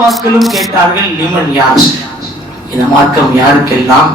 சஹாபாக்களும் கேட்டார்கள் லிமன் யார்? இந்த மார்க்கம் யாருக்கெல்லாம்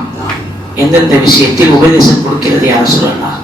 எந்தெந்த விஷயத்தில் உபதேசம் கொடுக்கிறது யார் சொல்லலாம்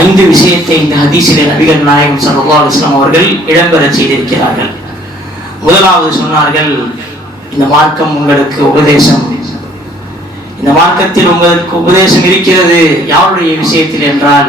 ஐந்து விஷயத்தை இந்த ஹதீசிலே நபிகள் நாயகம் சல்லா இஸ்லாம் அவர்கள் இடம்பெற செய்திருக்கிறார்கள். முதலாவது சொன்னார்கள் இந்த மார்க்கம் உங்களுக்கு உபதேசம். இந்த மார்க்கத்தில் உங்களுக்கு உபதேசம் இருக்கிறது யாருடைய விஷயத்தில் என்றால்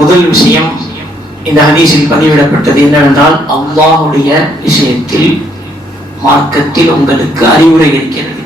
முதல் விஷயம் இந்த ஹதீஸில் பதிவிடப்பட்டது என்னவென்றால் அல்லாஹுடைய விஷயத்தில் மார்க்கத்தில் உங்களுக்கு அறிவுரை இருக்கிறது.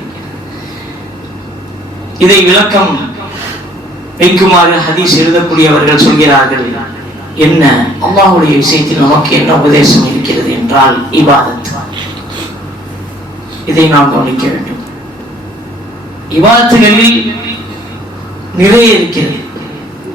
இதை விளக்கம் வைக்குமாறு ஹதீஸ் எழுதக்கூடியவர்கள் சொல்கிறார்கள் என்ன? அல்லாஹுடைய விஷயத்தில் நமக்கு என்ன உபதேசம் இருக்கிறது என்றால் இபாதத். இதை நாம் கவனிக்க வேண்டும். இவாதத்துகளில் நிறைய இருக்கிறது.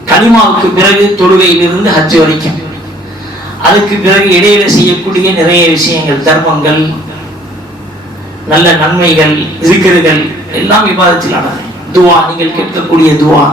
கனிமாவுக்கு பிறகு தொழுகையிலிருந்து ஹஜ் வரைக்கும். அதுக்கு பிறகு இடையில செய்யக்கூடிய நிறைய விஷயங்கள் தர்மங்கள் நல்ல நன்மைகள் இருக்கிறதுகள் எல்லாம் விவாதத்திலானது துவா நீங்கள் கேட்கக்கூடிய துவா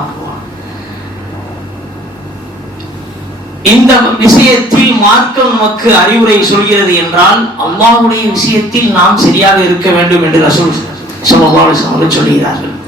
இந்த விஷயத்தில் மார்க்கம் நமக்கு அறிவுரை சொல்கிறது என்றால் அம்மாவுடைய விஷயத்தில் நாம் சரியாக இருக்க வேண்டும் என்று ரசூல் சொல்லுகிறார்கள் சொல்கிறார்கள்